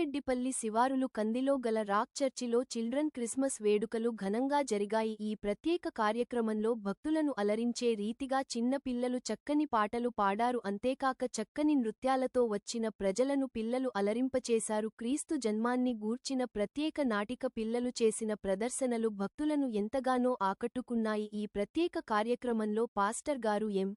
మండలి శివారులు కందిలో గల రాక్ చర్చిలో చిల్డ్రన్ క్రిస్మస్ వేడుకలు ఘనంగా జరిగాయి. ఈ ప్రత్యేక కార్యక్రమంలో భక్తులను అలరించే రీతిగా చిన్న పిల్లలు చక్కని పాటలు పాడారు. అంతేకాక చక్కని నృత్యాలతో వచ్చిన ప్రజలను పిల్లలు అలరింపచేశారు. క్రీస్తు జన్మాన్ని గూర్చిన ప్రత్యేక నాటిక పిల్లలు చేసిన ప్రదర్శనలు భక్తులను ఎంతగానో ఆకట్టుకున్నాయి. ఈ ప్రత్యేక కార్యక్రమంలో పాస్టర్ గారు ఎం.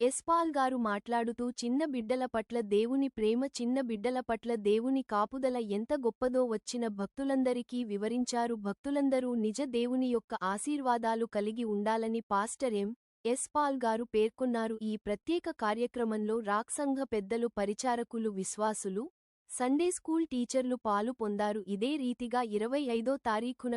ఎస్పాల్ గారు మాట్లాడుతూ చిన్న బిడ్డల పట్ల దేవుని ప్రేమ చిన్న బిడ్డల పట్ల దేవుని కాపుదల ఎంత గొప్పదో వచ్చిన భక్తులందరికీ వివరించారు. భక్తులందరూ నిజ దేవుని యొక్క ఆశీర్వాదాలు కలిగి ఉండాలని పాస్టర్ ఎం. ఎస్పాల్ గారు పేర్కొన్నారు. ఈ ప్రత్యేక కార్యక్రమంలో రాక్సంఘ పెద్దలు పరిచారకులు విశ్వాసులు సండే స్కూల్ టీచర్లు పాలు పొందారు. ఇదే రీతిగా ఇరవై ఐదో తారీఖున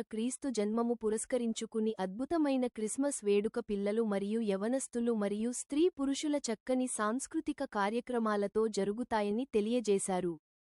క్రీస్తు జన్మము పురస్కరించుకుని అద్భుతమైన క్రిస్మస్ వేడుక పిల్లలు మరియు యవనస్తులు మరియు స్త్రీ పురుషుల చక్కని సాంస్కృతిక కార్యక్రమాలతో జరుగుతాయని తెలియజేశారు.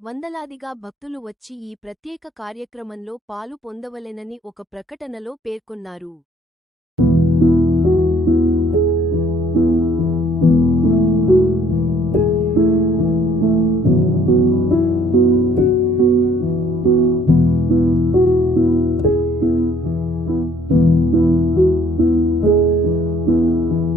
వందలాదిగా భక్తులు వచ్చి ఈ ప్రత్యేక కార్యక్రమంలో పాలు పొందవలెనని ఒక ప్రకటనలో పేర్కొన్నారు.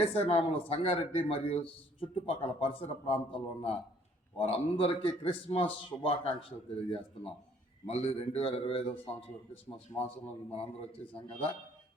ప్రైజ్ ద సంగారెడ్డి మరియు చుట్టుపక్కల పరిసర ప్రాంతాల్లో ఉన్న వారందరికీ క్రిస్మస్ శుభాకాంక్షలు తెలియజేస్తున్నాం. మళ్ళీ రెండు వేల ఇరవై ఐదో సంవత్సరం క్రిస్మస్ మాసంలో మనందరూ వచ్చేసాం కదా.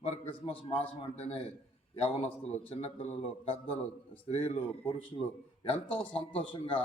మరి క్రిస్మస్ మాసం అంటేనే యవనస్తులు చిన్నపిల్లలు పెద్దలు స్త్రీలు పురుషులు ఎంతో సంతోషంగా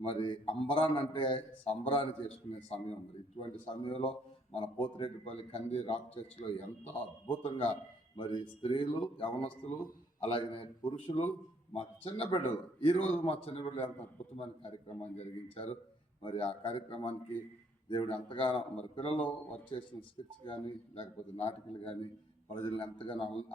మరి అంబరాన్ అంటే సంబరాన్ని చేసుకునే సమయం. మరి ఇటువంటి సమయంలో మన పోతిరెడ్డిపల్లి కంది రాక్ చర్చ్లో ఎంతో అద్భుతంగా మరి స్త్రీలు యవనస్తులు అలాగే పురుషులు మా చిన్న బిడ్డలు. ఈరోజు మా చిన్న బిడ్డలు ఎంత అద్భుతమైన కార్యక్రమాన్ని జరిగించారు. మరి ఆ కార్యక్రమానికి దేవుడు ఎంతగానో మరి పిల్లలు వర్క్ చేసిన స్కిట్స్ కానీ లేకపోతే నాటికలు కానీ ప్రజలను ఎంతగానో అల-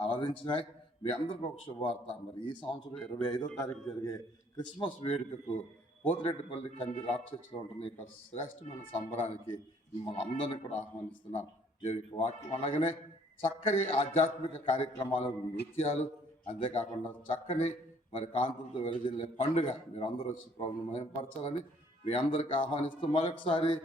అలరించినాయి. మీ అందరికీ ఒక శుభవార్త. మరి ఈ సంవత్సరం ఇరవై ఐదో తారీఖు జరిగే క్రిస్మస్ వేడుకకు పోతిరెడ్డిపల్లి కంది రాక్షసులో ఉంటున్న యొక్క శ్రేష్టమైన సంబరానికి మిమ్మల్ని అందరినీ కూడా ఆహ్వానిస్తున్నాం. దేవుడి వాక్యం అలాగనే చక్కని ఆధ్యాత్మిక కార్యక్రమాలు నృత్యాలు అంతేకాకుండా చక్కని మరి కాంతులతో వెలుదిల్లే పండుగ. మీరు అందరూ వచ్చి ప్రభుత్వం మహిమపరచాలని మీ అందరికీ ఆహ్వానిస్తూ మరొకసారి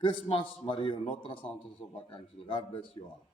క్రిస్మస్ మరియు నూతన సంవత్సర శుభాకాంక్షలు. God bless you all.